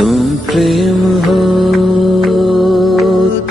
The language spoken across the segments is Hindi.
तुम प्रेम हो,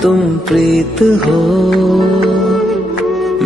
तुम प्रीत हो,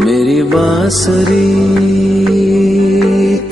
मेरी बांसुरी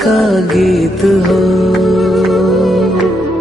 का गीत हो।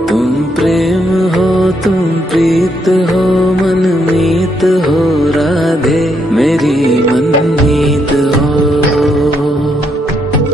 तुम प्रेम हो, तुम प्रीत हो मनमीत हो, राधे मेरी मनमीत हो।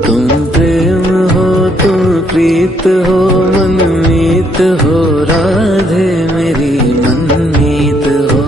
तुम प्रेम हो, तुम प्रीत हो मनमीत हो राधे राधे मेरी मनमीत हो।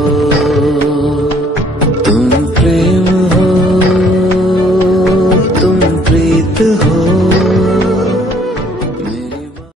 तुम प्रेम हो तुम प्रीत हो।